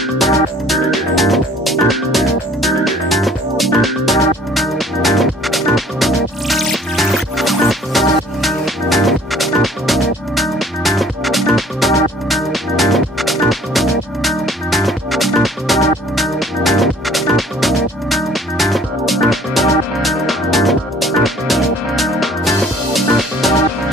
Thank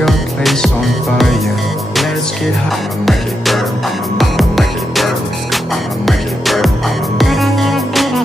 your place on fire. Let's get hot. I'ma make it burn. I'ma, I'ma make it burn. I'ma make it burn. I'ma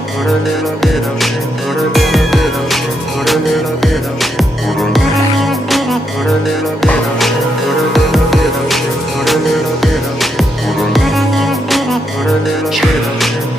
put a little bit of, put a little bit of shit, put a little bit of shit, put a little bit of shit, put a little bit of, put a little bit of shit, put a little bit of shit, put a little bit of shit, put a little bit of, put a little bit of shit,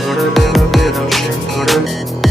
put a little bit of shit, put a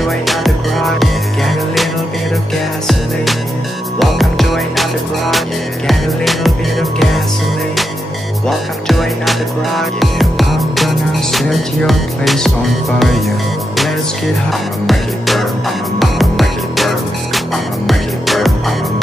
to another. Get a little bit of gasoline. Welcome to another. Get a little bit of gasoline. Welcome to another. I'm gonna set your place on fire. Let's get. I'ma make it burn. I'ma, I'ma make it burn. I'ma make it burn. I'ma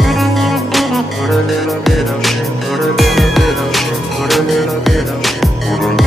put a little bit of shit. Put a little bit of shit. Put a little bit of shit. Put a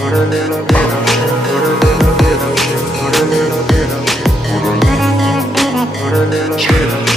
Put a little bit of shit. Put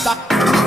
Stop.